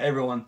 Hey everyone.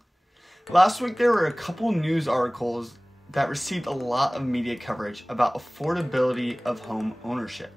Last week there were a couple news articles that received a lot of media coverage about affordability of home ownership.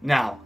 Now,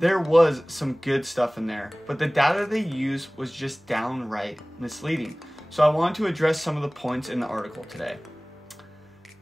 there was some good stuff in there, but the data they used was just downright misleading. So I wanted to address some of the points in the article today.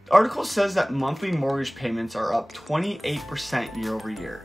The article says that monthly mortgage payments are up 28% year over year.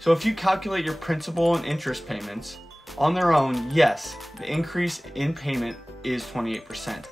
So if you calculate your principal and interest payments, on their own, yes, the increase in payment is 28%.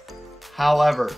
However,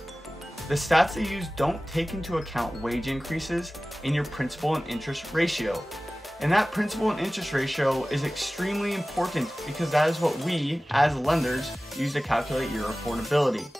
the stats they use don't take into account wage increases in your principal and interest ratio. And that principal and interest ratio is extremely important because that is what we, as lenders, use to calculate your affordability.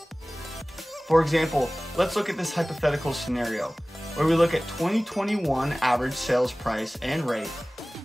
For example, let's look at this hypothetical scenario where we look at 2021 average sales price and rate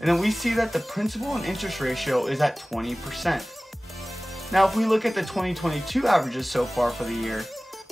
and then we see that the principal and interest ratio is at 20%. Now if we look at the 2022 averages so far for the year,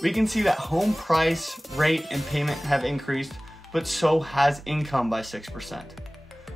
we can see that home price, rate, and payment have increased, but so has income by 6%.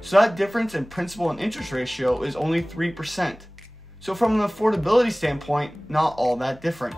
So that difference in principal and interest ratio is only 3%. So from an affordability standpoint, not all that different.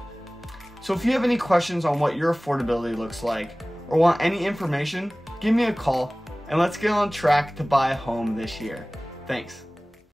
So if you have any questions on what your affordability looks like, or want any information, give me a call and let's get on track to buy a home this year. Thanks.